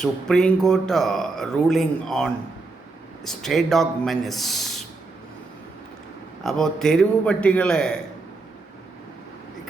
Supreme court ruling on state dog menace അപ്പോൾ തെരുവ് പട്ടികളെ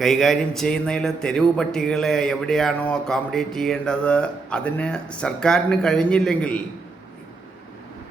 കൈകാര്യം ചെയ്യുന്നതിൽ തെരുവ് പട്ടികളെ എവിടെയാണോ അക്കോമഡേറ്റ് ചെയ്യേണ്ടത്? അതിന് സർക്കാരിന് കഴിഞ്ഞില്ലെങ്കിൽ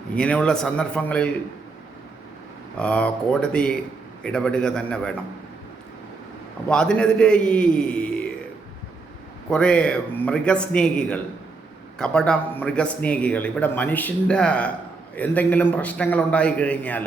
ഇങ്ങനെയുള്ള സന്ദർഭങ്ങളിൽ കോടതി ഇടപെടുക തന്നെ വേണം. അപ്പോൾ അതിനെതിരെ ഈ കുറേ മൃഗസ്നേഹികൾ കപട മൃഗസ്നേഹികൾ. ഇവിടെ മനുഷ്യന്റെ എന്തെങ്കിലും പ്രശ്നങ്ങളുണ്ടായി കഴിഞ്ഞാൽ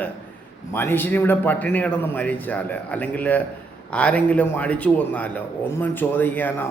മനുഷ്യനിവിടെ പട്ടിണി കിടന്ന് മരിച്ചാൽ അല്ലെങ്കിൽ ആരെങ്കിലും അടിച്ചു കൊന്നാൽ ഒന്നും ചോദിക്കാനോ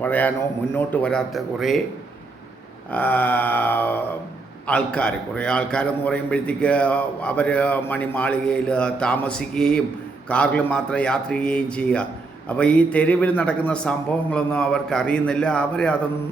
പറയാനോ മുന്നോട്ട് വരാത്ത കുറേ ആൾക്കാർ. കുറേ ആൾക്കാരെന്ന് പറയുമ്പോഴത്തേക്ക് അവർ മണിമാളികയിൽ താമസിക്കുകയും കാറിൽ മാത്രം യാത്ര ചെയ്യുകയും ചെയ്യുക. അപ്പോൾ ഈ തെരുവിൽ നടക്കുന്ന സംഭവങ്ങളൊന്നും അവർക്ക് അറിയുന്നില്ല. അവരെ അതൊന്നും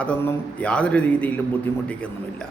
അതൊന്നും യാതൊരു രീതിയിലും ബുദ്ധിമുട്ടിക്കുന്നുമില്ല.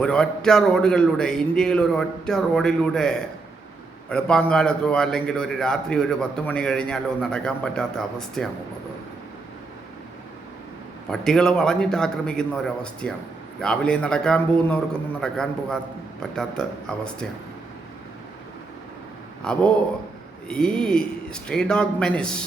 ഒരൊറ്റ റോഡുകളിലൂടെ ഇന്ത്യയിൽ ഒരൊറ്റ റോഡിലൂടെ വെളുപ്പാങ്കാലത്തോ അല്ലെങ്കിൽ ഒരു രാത്രി ഒരു പത്ത് മണി കഴിഞ്ഞാലോ നടക്കാൻ പറ്റാത്ത അവസ്ഥയാണുള്ളത്. പട്ടികൾ വളഞ്ഞിട്ട് ആക്രമിക്കുന്ന ഒരവസ്ഥയാണ്. രാവിലെ നടക്കാൻ പോകുന്നവർക്കൊന്നും നടക്കാൻ പോകാൻ പറ്റാത്ത അവസ്ഥയാണ്. അപ്പോൾ ഈ സ്ട്രീ ഡോഗ് മെനിസ്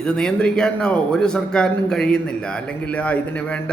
ഇത് നിയന്ത്രിക്കാൻ ഒരു സർക്കാരിനും കഴിയുന്നില്ല. അല്ലെങ്കിൽ ഇതിന് വേണ്ട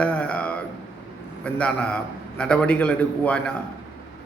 എന്താണ് നടപടികൾ എടുക്കുവാൻ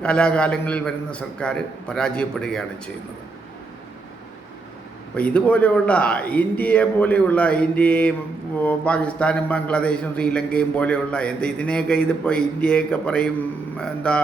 കാലാകാലങ്ങളിൽ വരുന്ന സർക്കാർ പരാജയപ്പെടുകയാണ് ചെയ്യുന്നത്. അപ്പോൾ ഇതുപോലെയുള്ള ഇന്ത്യയെ പോലെയുള്ള ഇന്ത്യയും പാകിസ്ഥാനും ബംഗ്ലാദേശും ശ്രീലങ്കയും പോലെയുള്ള എന്ത് ഇതിനെയൊക്കെ ഇതിപ്പോൾ ഇന്ത്യയൊക്കെ പറയും എന്താ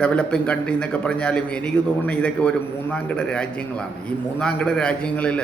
ഡെവലപ്പിംഗ് കൺട്രി എന്നൊക്കെ പറഞ്ഞാലും എനിക്ക് തോന്നുന്നത് ഇതൊക്കെ ഒരു മൂന്നാംകിട രാജ്യങ്ങളാണ്. ഈ മൂന്നാംകിട രാജ്യങ്ങളിൽ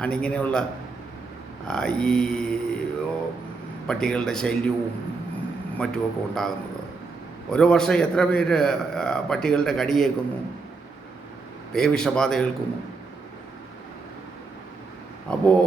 ആണ് ഇങ്ങനെയുള്ള ഈ പട്ടികളുടെ ശല്യവും മറ്റുമൊക്കെ ഉണ്ടാകുന്നത്. ഓരോ വർഷം എത്ര പേര് പട്ടികളുടെ കടിയേക്കുന്നു പേവിഷബാധ ഏൽക്കുന്നു അപ്പോൾ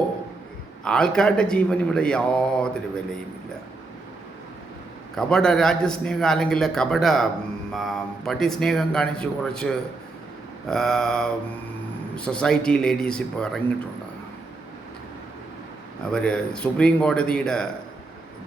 ആൾക്കാരുടെ ജീവൻ ഇവിടെ യാതൊരു വിലയുമില്ല. കപട രാജ്യസ്നേഹം അല്ലെങ്കിൽ കപട ഉം, ആ, പട്ടി സ്നേഹം കാണിച്ച് കുറച്ച് സൊസൈറ്റി ലേഡീസ് ഇപ്പോൾ ഇറങ്ങിയിട്ടുണ്ട്. അവർ സുപ്രീം കോടതിയുടെ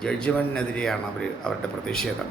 ജഡ്ജ്മെന്റിനെതിരെയാണ് അവർ അവരുടെ പ്രതിഷേധം.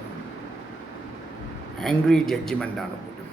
ആംഗ്രി ജഡ്ജ്മെന്റാണ് പോലും.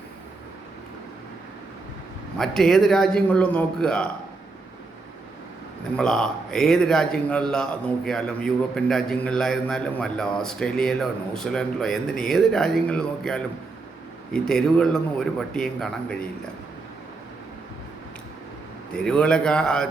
മറ്റേത് രാജ്യങ്ങളിലും നോക്കുക നമ്മൾ ആ ഏത് രാജ്യങ്ങളിൽ നോക്കിയാലും യൂറോപ്യൻ രാജ്യങ്ങളിലായിരുന്നാലും അല്ല ഓസ്ട്രേലിയയിലോ ന്യൂസിലാൻഡിലോ എന്തിന് ഏത് രാജ്യങ്ങളിൽ നോക്കിയാലും ഈ തെരുവുകളിലൊന്നും ഒരു പട്ടിയും കാണാൻ കഴിയില്ല. തെരുവുകളെ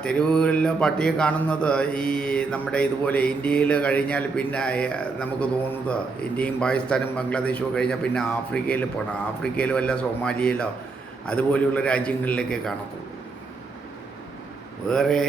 തെരുവുകളിൽ പട്ടിയെ കാണുന്നത് ഈ നമ്മുടെ ഇതുപോലെ ഇന്ത്യയിൽ കഴിഞ്ഞാൽ പിന്നെ നമുക്ക് തോന്നുന്നത് ഇന്ത്യയും പാകിസ്ഥാനും ബംഗ്ലാദേശും കഴിഞ്ഞാൽ പിന്നെ ആഫ്രിക്കയിൽ പോകണം ആഫ്രിക്കയിലും അല്ല സോമാലിയയിലോ അതുപോലെയുള്ള രാജ്യങ്ങളിലൊക്കെ കാണത്തുള്ളൂ. വേറെ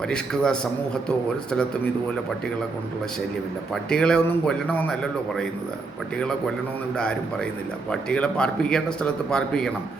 പരിഷ്കൃത സമൂഹത്തോ ഒരു സ്ഥലത്തും ഇതുപോലെ പട്ടികളെ കൊണ്ടുള്ള ശല്യമില്ല. പട്ടികളെ ഒന്നും കൊല്ലണമെന്നല്ലല്ലോ പറയുന്നത്. പട്ടികളെ കൊല്ലണമെന്ന് ഇവിടെ ആരും പറയുന്നില്ല. പട്ടികളെ പാർപ്പിക്കേണ്ട സ്ഥലത്ത് പാർപ്പിക്കണം.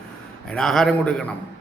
അതിന് ആഹാരം കൊടുക്കണം.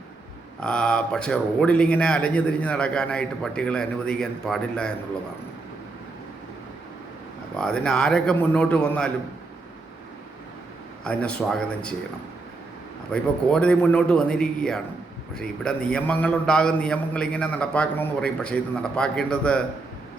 പക്ഷേ പക്ഷേ റോഡിലിങ്ങനെ അലഞ്ഞു തിരിഞ്ഞ് നടക്കാനായിട്ട് പട്ടികളെ അനുവദിക്കാൻ പാടില്ല എന്നുള്ളതാണ്. അപ്പോൾ അതിന് ആരൊക്കെ മുന്നോട്ട് വന്നാലും അതിനെ സ്വാഗതം ചെയ്യണം. അപ്പോൾ ഇപ്പോൾ കോടതി മുന്നോട്ട് വന്നിരിക്കുകയാണ്. പക്ഷേ ഇവിടെ നിയമങ്ങളുണ്ടാകും നിയമങ്ങൾ ഇങ്ങനെ നടപ്പാക്കണമെന്ന് പറയും. പക്ഷേ ഇത് നടപ്പാക്കേണ്ടത്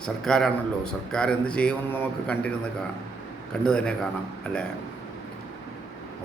സർക്കാരാണല്ലോ. സർക്കാർ എന്ത് ചെയ്യുമെന്ന് നമുക്ക് കണ്ടിരുന്ന് കാണാം കണ്ടു തന്നെ കാണാം അല്ലേ?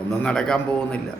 ഒന്നും നടക്കാൻ പോകുന്നില്ല.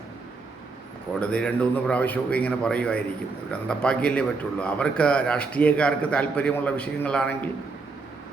കോടതി രണ്ടു മൂന്ന് പ്രാവശ്യമൊക്കെ ഇങ്ങനെ പറയുമായിരിക്കും. ഇവിടെ നടപ്പാക്കിയല്ലേ പറ്റുള്ളൂ. അവർക്ക് രാഷ്ട്രീയക്കാർക്ക് താല്പര്യമുള്ള വിഷയങ്ങളാണെങ്കിൽ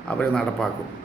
അവർ നടപ്പാക്കും.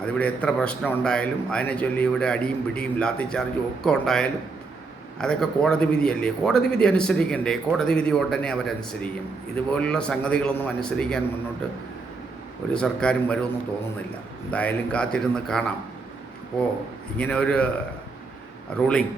അതിവിടെ എത്ര പ്രശ്നം ഉണ്ടായാലും അതിനെ ചൊല്ലി ഇവിടെ അടിയും പിടിയും ലാത്തി ചാർജും ഒക്കെ ഉണ്ടായാലും അതൊക്കെ കോടതി വിധിയല്ലേ? കോടതി വിധി അനുസരിക്കണ്ടേ? കോടതി വിധി ഉടനെ അവരനുസരിക്കും. ഇതുപോലുള്ള സംഗതികളൊന്നും അനുസരിക്കാൻ മുന്നോട്ട് ഒരു സർക്കാരും വരുമെന്ന് തോന്നുന്നില്ല. എന്തായാലും കാത്തിരുന്ന് കാണാം. അപ്പോൾ ഇങ്ങനെ ഒരു റൂളിംഗ്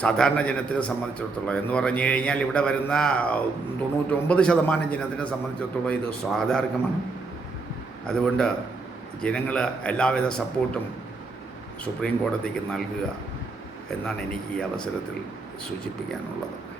സാധാരണ ജനത്തിനെ സംബന്ധിച്ചിടത്തോളം എന്ന് പറഞ്ഞു കഴിഞ്ഞാൽ ഇവിടെ വരുന്ന തൊണ്ണൂറ്റൊമ്പത് ശതമാനം ജനത്തിനെ സംബന്ധിച്ചിടത്തോളം ഇത് സ്വാഗതാർഹമാണ് അതുകൊണ്ട് ജനങ്ങൾ എല്ലാവിധ സപ്പോർട്ടും സുപ്രീം കോടതിക്ക് നൽകുക എന്നാണ് എനിക്ക് ഈ അവസരത്തിൽ സൂചിപ്പിക്കാനുള്ളത്.